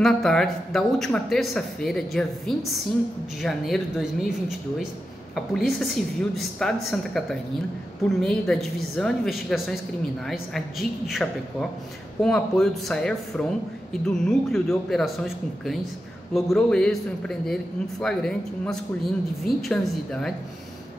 Na tarde da última terça-feira, dia 25 de janeiro de 2022, a Polícia Civil do Estado de Santa Catarina, por meio da Divisão de Investigações Criminais, a DIC de Chapecó, com o apoio do Saer From e do Núcleo de Operações com Cães, logrou êxito em prender em flagrante um masculino de 20 anos de idade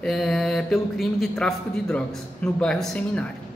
é, pelo crime de tráfico de drogas, no bairro Seminário.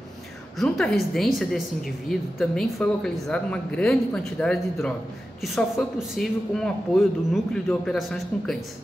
Junto à residência desse indivíduo também foi localizada uma grande quantidade de droga, que só foi possível com o apoio do Núcleo de Operações com Cães.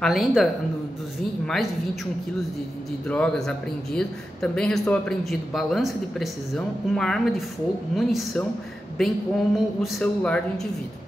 Além da, dos 20, mais de 21 quilos de, de drogas apreendidas, também restou apreendido balança de precisão, uma arma de fogo, munição, bem como o celular do indivíduo.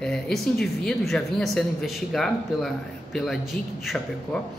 É, esse indivíduo já vinha sendo investigado pela, pela DIC de Chapecó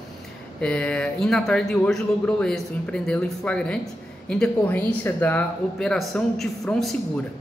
é, e na tarde de hoje logrou êxito em prendê-lo em flagrante em decorrência da operação de front segura.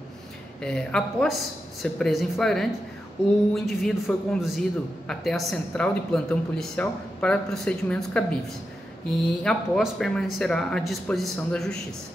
É, após ser preso em flagrante, o indivíduo foi conduzido até a central de plantão policial para procedimentos cabíveis e após permanecerá à disposição da justiça.